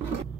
Bye.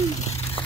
Mm-hmm.